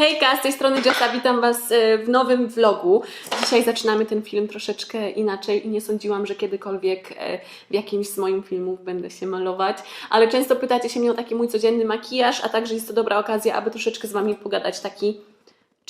Hejka, z tej strony Jessa, witam Was e, w nowym vlogu. Dzisiaj zaczynamy ten film troszeczkę inaczej i nie sądziłam, że kiedykolwiek e, w jakimś z moich filmów będę się malować, ale często pytacie się mnie o taki mój codzienny makijaż, a także jest to dobra okazja, aby troszeczkę z Wami pogadać taki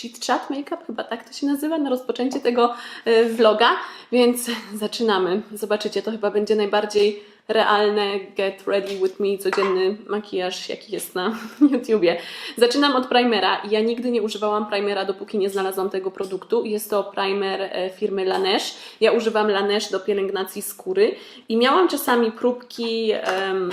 cheat chat make-up, chyba tak to się nazywa, na rozpoczęcie tego e, vloga, więc zaczynamy. Zobaczycie, to chyba będzie najbardziej realne get ready with me codzienny makijaż, jaki jest na YouTubie. Zaczynam od primera. Ja nigdy nie używałam primera, dopóki nie znalazłam tego produktu. Jest to primer e, firmy Laneige. Ja używam Laneige do pielęgnacji skóry i miałam czasami próbki um,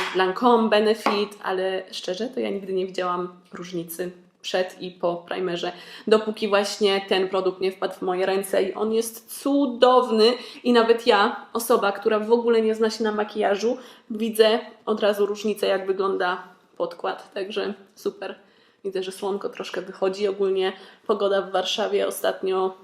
Lancome, Benefit, ale szczerze to ja nigdy nie widziałam różnicy przed i po primerze, dopóki właśnie ten produkt nie wpadł w moje ręce i on jest cudowny i nawet ja, osoba, która w ogóle nie zna się na makijażu, widzę od razu różnicę, jak wygląda podkład, także super. Widzę, że słonko troszkę wychodzi. Ogólnie pogoda w Warszawie ostatnio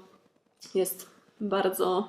jest bardzo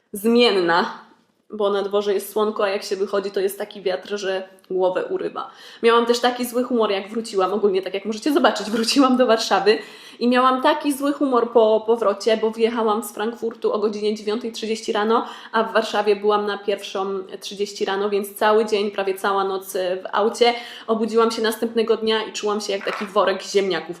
zmienna, bo na dworze jest słonko, a jak się wychodzi, to jest taki wiatr, że głowę urywa. Miałam też taki zły humor, jak wróciłam, ogólnie tak jak możecie zobaczyć, wróciłam do Warszawy i miałam taki zły humor po powrocie, bo wyjechałam z Frankfurtu o godzinie 9.30 rano, a w Warszawie byłam na pierwszą 30 rano, więc cały dzień, prawie cała noc w aucie. Obudziłam się następnego dnia i czułam się jak taki worek ziemniaków,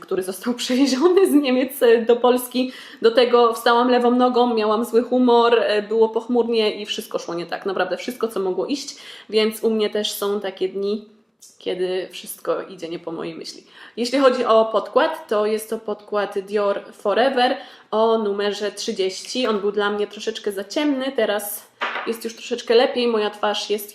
który został przywieziony z Niemiec do Polski. Do tego wstałam lewą nogą, miałam zły humor, było pochmurnie i wszystko szło nie tak. Naprawdę wszystko, co mogło iść, więc u mnie też są takie dni, kiedy wszystko idzie nie po mojej myśli. Jeśli chodzi o podkład, to jest to podkład Dior Forever o numerze 30. On był dla mnie troszeczkę za ciemny, teraz jest już troszeczkę lepiej. Moja twarz jest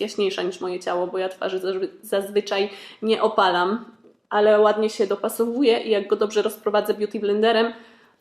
jaśniejsza niż moje ciało, bo ja twarzy zazwy- zazwyczaj nie opalam, ale ładnie się dopasowuje i jak go dobrze rozprowadzę beauty blenderem,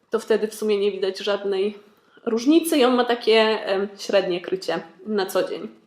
to wtedy w sumie nie widać żadnej różnicy i on ma takie średnie krycie na co dzień.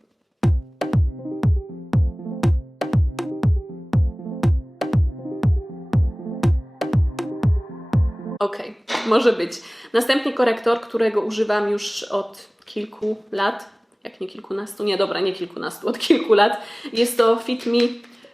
Okej, może być. Następnie korektor, którego używam już od kilku lat, jak nie kilkunastu, nie dobra, nie kilkunastu, od kilku lat. Jest to Fit Me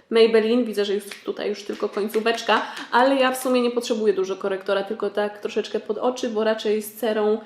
Maybelline, widzę, że już tutaj już tylko końcóweczka, ale ja w sumie nie potrzebuję dużo korektora, tylko tak troszeczkę pod oczy, bo raczej z cerą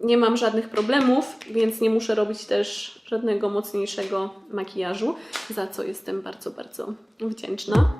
nie mam żadnych problemów, więc nie muszę robić też żadnego mocniejszego makijażu, za co jestem bardzo, bardzo wdzięczna.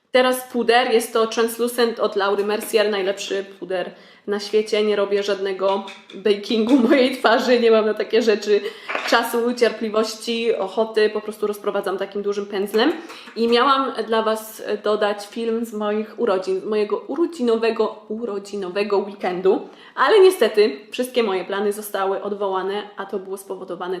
Teraz puder, jest to Translucent od Laury Mercier, najlepszy puder na świecie. Nie robię żadnego bakingu mojej twarzy, nie mam na takie rzeczy czasu, cierpliwości, ochoty, po prostu rozprowadzam takim dużym pędzlem. I miałam dla Was dodać film z moich urodzin, z mojego urodzinowego, urodzinowego weekendu, ale niestety wszystkie moje plany zostały odwołane, a to było spowodowane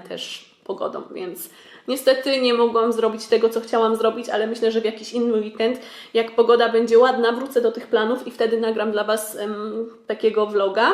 też pogodą, więc niestety nie mogłam zrobić tego, co chciałam zrobić, ale myślę, że w jakiś inny weekend, jak pogoda będzie ładna, wrócę do tych planów i wtedy nagram dla Was em, takiego vloga.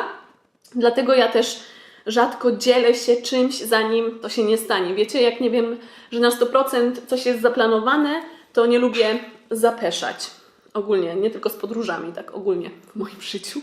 Dlatego ja też rzadko dzielę się czymś, zanim to się nie stanie. Wiecie, jak nie wiem, że na 100% coś jest zaplanowane, to nie lubię zapeszać. Ogólnie, nie tylko z podróżami, tak ogólnie w moim życiu.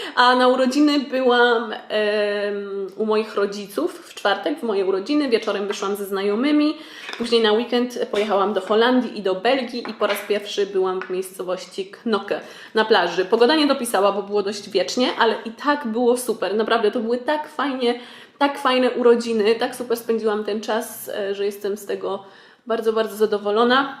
A na urodziny byłam em, u moich rodziców w czwartek, w moje urodziny. Wieczorem wyszłam ze znajomymi. Później na weekend pojechałam do Holandii i do Belgii i po raz pierwszy byłam w miejscowości Knokke na plaży. Pogoda nie dopisała, bo było dość wiecznie, ale i tak było super. Naprawdę to były tak fajnie, tak fajne urodziny, tak super spędziłam ten czas, e, że jestem z tego bardzo, bardzo zadowolona,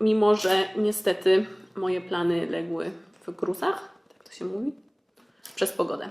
mimo że niestety moje plany legły w gruzach, tak to się mówi przez pogodę.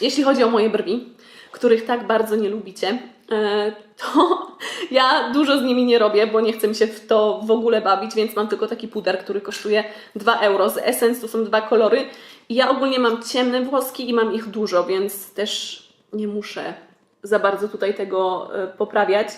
Jeśli chodzi o moje brwi, których tak bardzo nie lubicie, e, to ja dużo z nimi nie robię, bo nie chcę się w to w ogóle bawić, więc mam tylko taki puder, który kosztuje 2 euro. Z Essence to są dwa kolory. Ja ogólnie mam ciemne włoski i mam ich dużo, więc też nie muszę za bardzo tutaj tego e, poprawiać.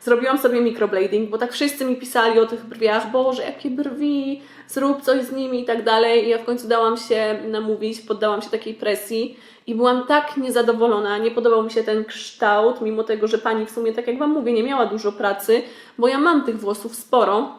Zrobiłam sobie microblading, bo tak wszyscy mi pisali o tych brwiach, Boże, jakie brwi, zrób coś z nimi i tak dalej. I ja w końcu dałam się namówić, poddałam się takiej presji i byłam tak niezadowolona, nie podobał mi się ten kształt, mimo tego, że pani w sumie, tak jak Wam mówię, nie miała dużo pracy, bo ja mam tych włosów sporo,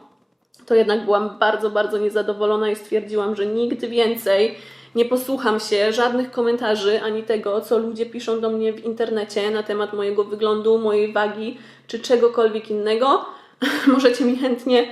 to jednak byłam bardzo, bardzo niezadowolona i stwierdziłam, że nigdy więcej nie posłucham się żadnych komentarzy ani tego, co ludzie piszą do mnie w internecie na temat mojego wyglądu, mojej wagi czy czegokolwiek innego, możecie mi chętnie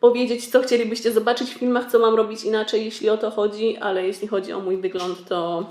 powiedzieć, co chcielibyście zobaczyć w filmach, co mam robić inaczej, jeśli o to chodzi, ale jeśli chodzi o mój wygląd, to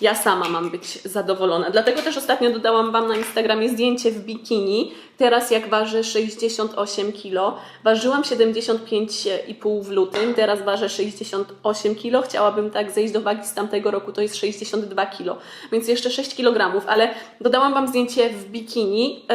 ja sama mam być zadowolona. Dlatego też ostatnio dodałam Wam na Instagramie zdjęcie w bikini. Teraz jak ważę 68 kg. Ważyłam 75,5 w lutym, teraz ważę 68 kg. Chciałabym tak zejść do wagi z tamtego roku, to jest 62 kg, więc jeszcze 6 kg, ale dodałam Wam zdjęcie w bikini.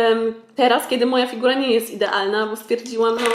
teraz, kiedy moja figura nie jest idealna, bo stwierdziłam, no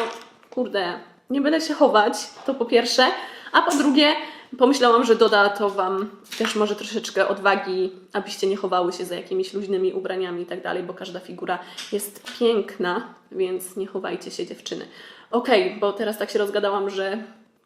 kurde, nie będę się chować, to po pierwsze, a po drugie, pomyślałam, że doda to Wam też może troszeczkę odwagi, abyście nie chowały się za jakimiś luźnymi ubraniami i tak dalej, bo każda figura jest piękna, więc nie chowajcie się dziewczyny. Okej, bo teraz tak się rozgadałam, że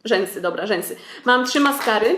rzęsy, dobra, rzęsy. Mam trzy maskary.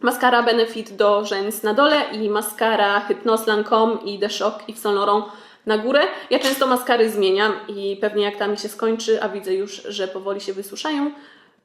Maskara Benefit do rzęs na dole i maskara Hypnos Lancome i The Shock Yves Saint Laurent na górę. Ja często maskary zmieniam i pewnie jak ta mi się skończy, a widzę już, że powoli się wysuszają,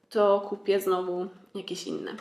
to kupię znowu jakieś inne.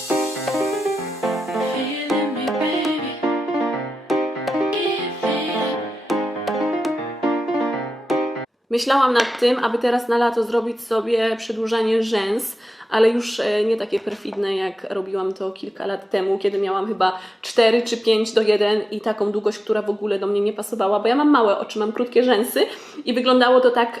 Myślałam nad tym, aby teraz na lato zrobić sobie przedłużanie rzęs, ale już e, nie takie perfidne, jak robiłam to kilka lat temu, kiedy miałam chyba 4 czy 5 do 1 i taką długość, która w ogóle do mnie nie pasowała, bo ja mam małe oczy, mam krótkie rzęsy i wyglądało to tak,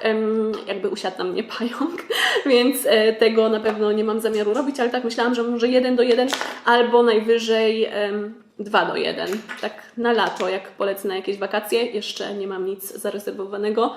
jakby usiadł na mnie pająk, więc e, tego na pewno nie mam zamiaru robić, ale tak myślałam, że może 1 do 1 albo najwyżej em, 2 do 1, tak na lato, jak polecę na jakieś wakacje, jeszcze nie mam nic zarezerwowanego.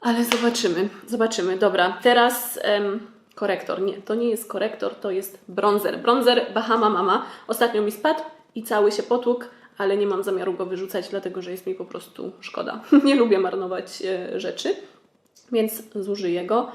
Ale zobaczymy, zobaczymy. Dobra, teraz em, korektor. Nie, to nie jest korektor, to jest bronzer. Bronzer Bahama Mama. Ostatnio mi spadł i cały się potłukł, ale nie mam zamiaru go wyrzucać, dlatego że jest mi po prostu szkoda. nie lubię marnować e, rzeczy, więc zużyję go.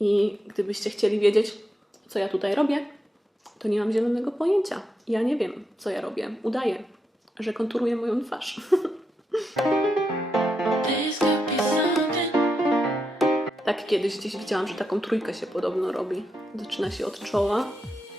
I gdybyście chcieli wiedzieć, co ja tutaj robię, to nie mam zielonego pojęcia. Ja nie wiem, co ja robię. Udaję, że konturuję moją twarz. Tak kiedyś gdzieś widziałam, że taką trójkę się podobno robi. Zaczyna się od czoła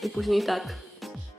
i później tak.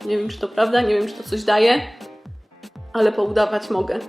Nie wiem, czy to prawda, nie wiem, czy to coś daje, ale poudawać mogę.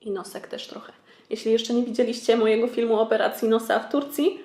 I nosek też trochę. Jeśli jeszcze nie widzieliście mojego filmu Operacji Nosa w Turcji,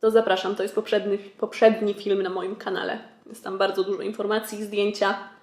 to zapraszam. To jest poprzedni, poprzedni film na moim kanale. Jest tam bardzo dużo informacji, zdjęcia.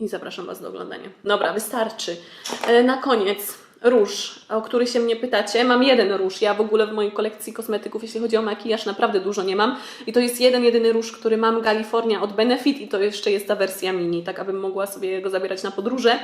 I zapraszam Was do oglądania. Dobra, wystarczy. E, Na koniec róż, o który się mnie pytacie. Mam jeden róż. Ja w ogóle w mojej kolekcji kosmetyków, jeśli chodzi o makijaż, naprawdę dużo nie mam. I to jest jeden, jedyny róż, który mam California od Benefit i to jeszcze jest ta wersja mini, tak abym mogła sobie go zabierać na podróże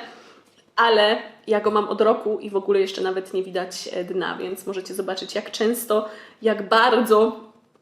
ale ja go mam od roku i w ogóle jeszcze nawet nie widać e, dna, więc możecie zobaczyć, jak często, jak bardzo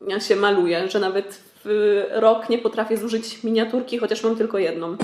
ja się maluję, że nawet w rok nie potrafię zużyć miniaturki, chociaż mam tylko jedną.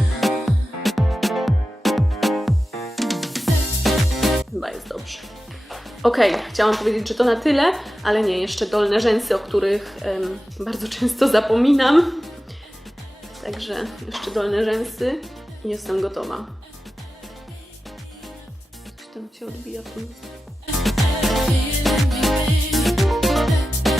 Chyba jest dobrze. Okej, chciałam powiedzieć, że to na tyle, ale nie, jeszcze dolne rzęsy, o których bardzo często zapominam. Także jeszcze dolne rzęsy i jestem gotowa. Coś tam się odbija.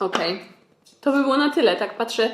Okej, to by było na tyle. Tak patrzę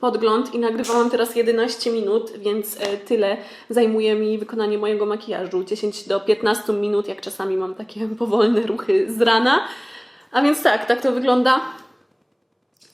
podgląd i nagrywałam teraz 11 minut, więc e, tyle zajmuje mi wykonanie mojego makijażu. 10 do 15 minut, jak czasami mam takie powolne ruchy z rana. A więc tak, tak to wygląda.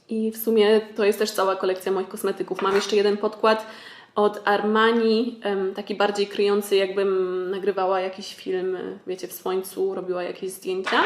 I w sumie to jest też cała kolekcja moich kosmetyków. Mam jeszcze jeden podkład od Armani, taki bardziej kryjący, jakbym nagrywała jakiś film, e, wiecie, w słońcu, robiła jakieś zdjęcia.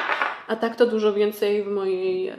A tak to dużo więcej w mojej e,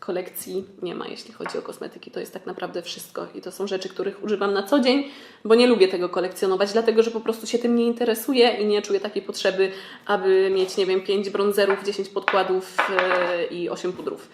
kolekcji nie ma, jeśli chodzi o kosmetyki. To jest tak naprawdę wszystko. I to są rzeczy, których używam na co dzień, bo nie lubię tego kolekcjonować, dlatego że po prostu się tym nie interesuję i nie czuję takiej potrzeby, aby mieć, nie wiem, 5 bronzerów, 10 podkładów e, i 8 pudrów.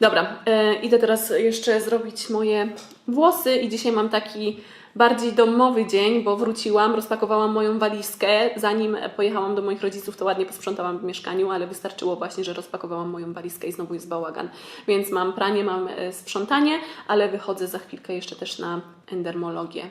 Dobra, e, idę teraz jeszcze zrobić moje włosy i dzisiaj mam taki bardziej domowy dzień, bo wróciłam, rozpakowałam moją walizkę. Zanim pojechałam do moich rodziców, to ładnie posprzątałam w mieszkaniu, ale wystarczyło właśnie, że rozpakowałam moją walizkę i znowu jest bałagan. Więc mam pranie, mam e, sprzątanie, ale wychodzę za chwilkę jeszcze też na endermologię.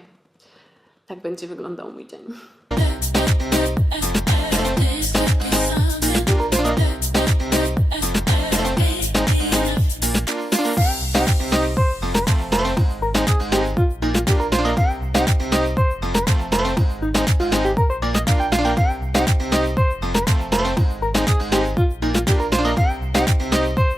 Tak będzie wyglądał mój dzień.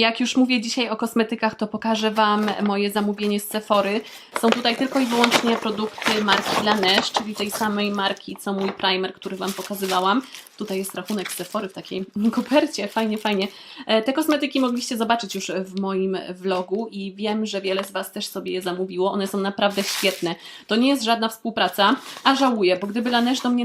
Jak już mówię dzisiaj o kosmetykach, to pokażę Wam moje zamówienie z Sephory. Są tutaj tylko i wyłącznie produkty marki Laneige, czyli tej samej marki co mój primer, który Wam pokazywałam. Tutaj jest rachunek Sephory w takiej kopercie, fajnie, fajnie. E, Te kosmetyki mogliście zobaczyć już w moim vlogu i wiem, że wiele z Was też sobie je zamówiło. One są naprawdę świetne. To nie jest żadna współpraca, a żałuję, bo gdyby Laneige do mnie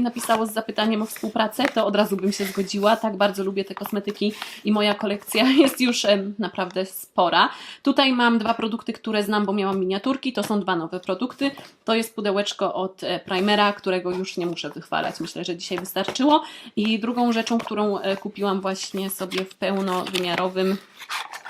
napisało z zapytaniem o współpracę, to od razu bym się zgodziła. Tak bardzo lubię te kosmetyki i moja kolekcja jest już naprawdę spora. Tutaj mam dwa produkty, które znam, bo miałam miniaturki. To są dwa nowe produkty. To jest pudełeczko od e, primera, którego już nie muszę wychwalać. Myślę, że dzisiaj wystarczyło. I drugą rzeczą, którą e, kupiłam właśnie sobie w pełnowymiarowym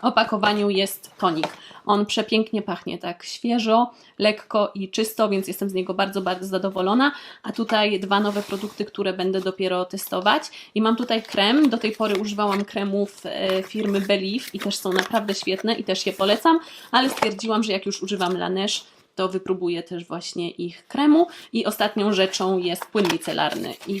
opakowaniu jest tonik. On przepięknie pachnie tak świeżo, lekko i czysto, więc jestem z niego bardzo, bardzo zadowolona. A tutaj dwa nowe produkty, które będę dopiero testować. I mam tutaj krem. Do tej pory używałam kremów e, firmy Believe i też są naprawdę świetne i też je polecam, ale stwierdziłam, że jak już używam Laneige, to wypróbuję też właśnie ich kremu. I ostatnią rzeczą jest płyn micelarny. I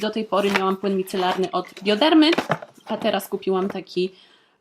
do tej pory miałam płyn micelarny od Biodermy, a teraz kupiłam taki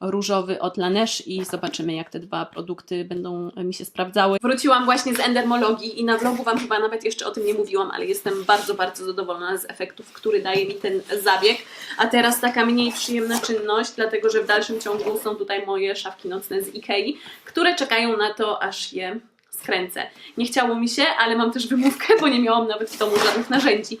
różowy od Laneige i zobaczymy jak te dwa produkty będą mi się sprawdzały. Wróciłam właśnie z endermologii i na vlogu Wam chyba nawet jeszcze o tym nie mówiłam, ale jestem bardzo, bardzo zadowolona z efektów, który daje mi ten zabieg. A teraz taka mniej przyjemna czynność, dlatego że w dalszym ciągu są tutaj moje szafki nocne z Ikei, które czekają na to, aż je skręcę. Nie chciało mi się, ale mam też wymówkę, bo nie miałam nawet w domu żadnych narzędzi,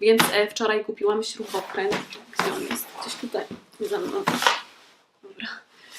więc e, wczoraj kupiłam śrubokręt. Gdzie on jest? Gdzieś tutaj, za mną.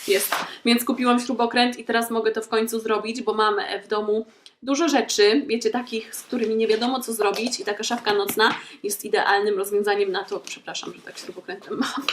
Jest. Więc kupiłam śrubokręt i teraz mogę to w końcu zrobić, bo mam e, w domu dużo rzeczy, wiecie, takich, z którymi nie wiadomo co zrobić i taka szafka nocna jest idealnym rozwiązaniem na to, przepraszam, że tak śrubokrętem mam,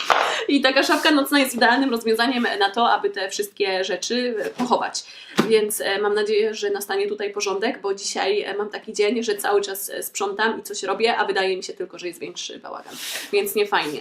i taka szafka nocna jest idealnym rozwiązaniem na to, aby te wszystkie rzeczy e, pochować. Więc e, mam nadzieję, że nastanie tutaj porządek, bo dzisiaj e, mam taki dzień, że cały czas sprzątam i coś robię, a wydaje mi się tylko, że jest większy bałagan. Więc nie fajnie.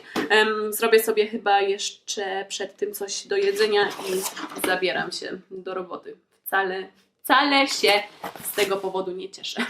Zrobię sobie chyba jeszcze przed tym coś do jedzenia i zabieram się do roboty. Wcale Wcale się z tego powodu nie cieszę.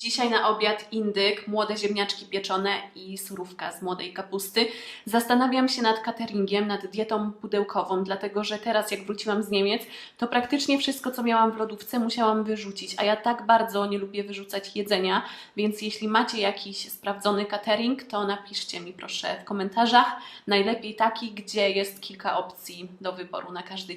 Dzisiaj na obiad indyk, młode ziemniaczki pieczone i surówka z młodej kapusty. Zastanawiam się nad cateringiem, nad dietą pudełkową, dlatego że teraz jak wróciłam z Niemiec, to praktycznie wszystko, co miałam w lodówce, musiałam wyrzucić, a ja tak bardzo nie lubię wyrzucać jedzenia, więc jeśli macie jakiś sprawdzony catering, to napiszcie mi proszę w komentarzach. Najlepiej taki, gdzie jest kilka opcji do wyboru na każdy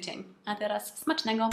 dzień. A teraz smacznego!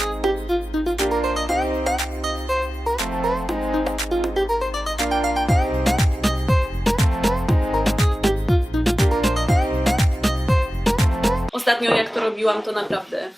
Ostatnio jak to robiłam, to naprawdę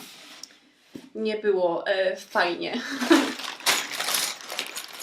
nie było e, fajnie.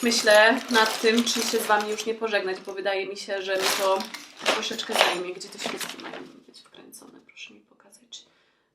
Myślę nad tym, czy się z Wami już nie pożegnać, bo wydaje mi się, że mi to troszeczkę zajmie. Gdzie te świeczki mają być wkręcone? Proszę mi pokazać, czy,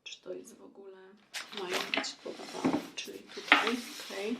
czy to jest w ogóle... Mają być po dwa, czyli tutaj, okej.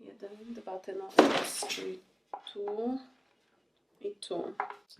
Jeden, dwa, ten okres, czyli tu i tu.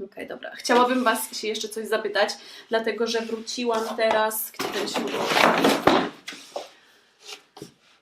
Okej, dobra. Chciałabym Was się jeszcze coś zapytać, dlatego że wróciłam teraz. Gdzie ten śrubownik?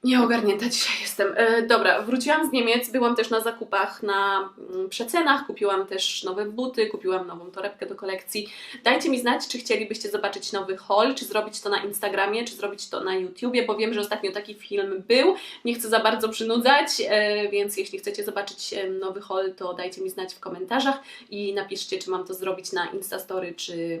Nieogarnięta dzisiaj jestem. E, dobra, wróciłam z Niemiec, byłam też na zakupach na mm, przecenach, kupiłam też nowe buty, kupiłam nową torebkę do kolekcji. Dajcie mi znać, czy chcielibyście zobaczyć nowy haul, czy zrobić to na Instagramie, czy zrobić to na YouTubie, bo wiem, że ostatnio taki film był. Nie chcę za bardzo przynudzać, e, więc jeśli chcecie zobaczyć e, nowy haul, to dajcie mi znać w komentarzach i napiszcie, czy mam to zrobić na Instastory, czy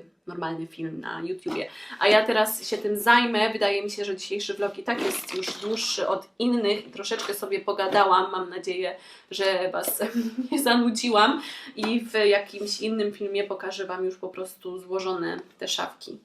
normalny film na YouTubie. A ja teraz się tym zajmę. Wydaje mi się, że dzisiejszy vlog i tak jest już dłuższy od innych troszeczkę sobie pogadałam. Mam nadzieję, że Was nie zanudziłam i w jakimś innym filmie pokażę Wam już po prostu złożone te szafki.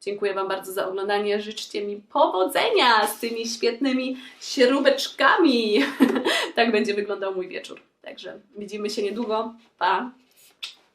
Dziękuję Wam bardzo za oglądanie. Życzcie mi powodzenia z tymi świetnymi śrubeczkami. tak będzie wyglądał mój wieczór. Także widzimy się niedługo. Pa!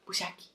Buziaki!